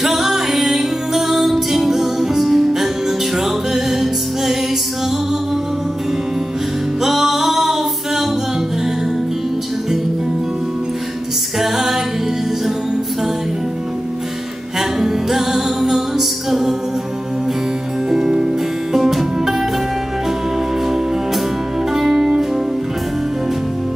The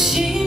Machine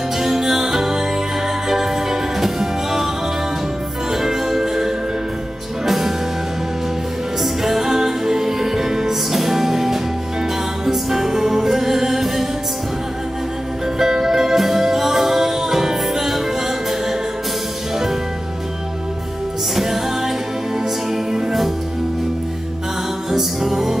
erupting. I